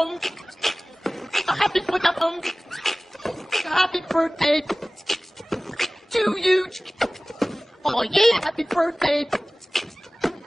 Happy birthday. Happy birthday to you. Oh yeah, happy birthday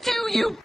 to you.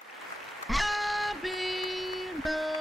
Happy birthday.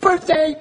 Birthday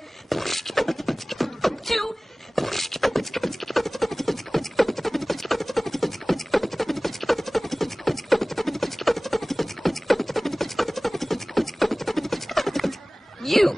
You